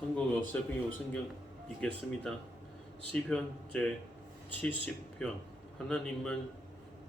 한국어 세핑요 성경 읽겠습니다. 시편 제 70편 하나님은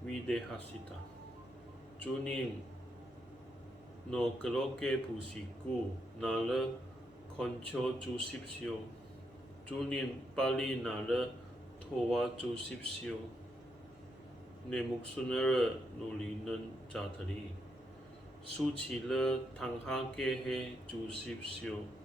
위대하시다. 주님 너 그렇게 부시고 나를 건져 주십시오. 주님 빨리 나를 도와주십시오. 내 목숨을 노리는 자들이 수치를 당하게 해 주십시오.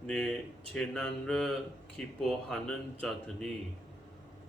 내 재난을 기뻐하는 자들이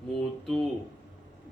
모두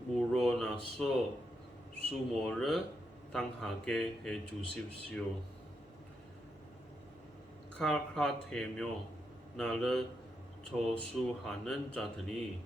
물러나서 수모를 당하게 해 주십시오. 칼칼대며 나를 저수하는 자들이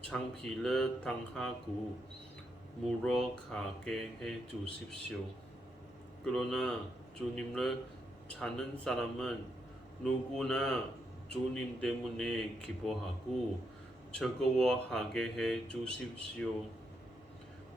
창피를 당하고 물어가게 해 주십시오. 그러나 주님을 찾는 사람은 누구나 주님 때문에 기뻐하고 즐거워하게 해 주십시오.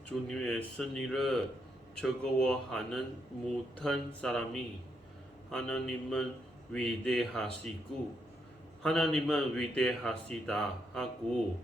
주님의 승리를 즐거워하는 모든 사람이 하나님은 위대하시고 하나님은 위대하시다 하고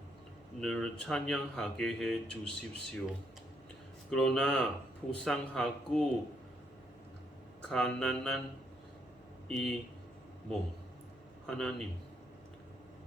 늘 찬양하게 해 주십시오. 그러나 불쌍하고 가난한 이 몸, 하나님,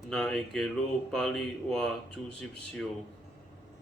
나에게로 빨리 와 주십시오.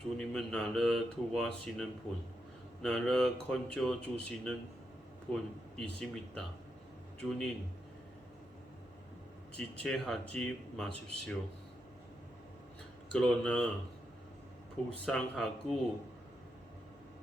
주님은 나를 도와시는 분, 나를 건져 주시는 분이십니다. 주님, 지체하지 마십시오. 그러나 불쌍하고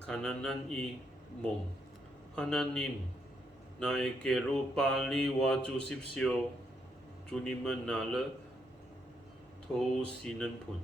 가난한 이 몸, 하나님, 나에게로 빨리 와 주십시오. 주님은 나를 도우시는 분,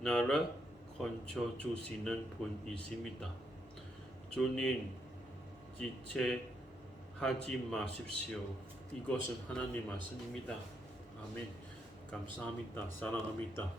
나를 건져 주시는 분이십니다. 주님, 지체하지 마십시오. 이것은 하나님 말씀입니다. 아멘. 감사합니다. 사랑합니다.